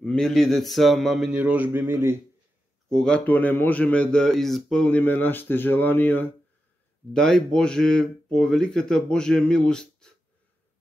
Мили деца, мамини рожби мили, когато не можем да изпълниме нашите желания, дай Боже по великата Божия милост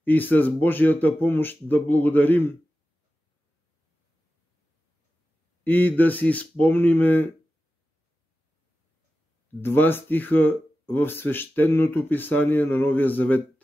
и с Божията помощ да благодарим и да си спомниме два стиха в свещеното писание на Новия Завет.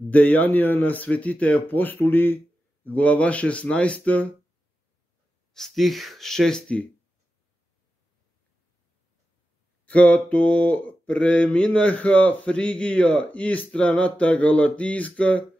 Деяния на светите апостоли, глава 16, стих 6. Като преминаха Фригия и страната Галатийска,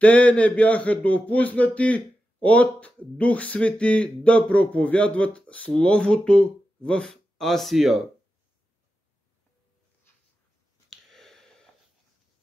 те не бяха допуснати от Дух Свети да проповядват Словото в Асия.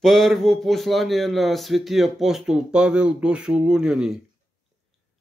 Първо послание на светия апостол Павел до Солуняни,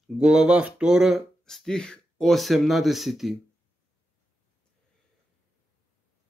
глава 2, стих 18.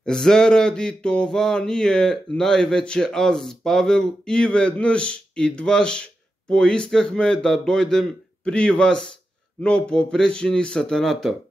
Заради това ние, най-вече аз, Павел, и веднъж и дваш поискахме да дойдем при вас, но попречи ни сатаната.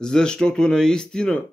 Защото наистина,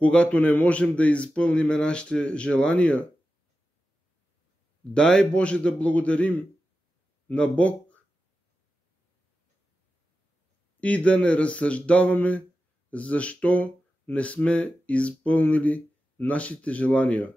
когато не можем да изпълним нашите желания, дай Боже да благодарим на Бог и да не разсъждаваме защо не сме изпълнили нашите желания.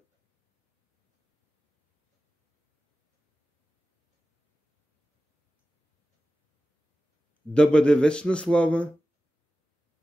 Да бъде вечна слава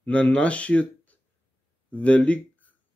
на нашият велик,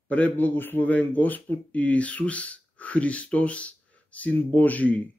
преблагословен Господ Иисус Христос, Син Божий.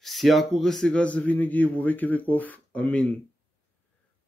Всякога сега, завинаги и во веки веков. Амин.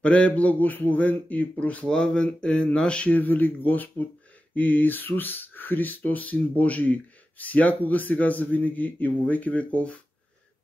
Преблагословен и прославен е нашия велик Господ Иисус Христос, Син Божий, всякога сега, завинаги и во веки веков.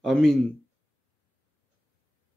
Амин.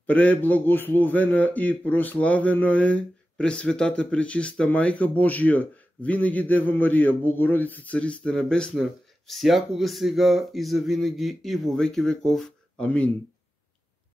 Преблагословена и прославена е Пресветата Пречиста Майка Божия, винаги Дева Мария, Богородица Царицата Небесна, всякога сега и завинаги и во веки веков. Амин.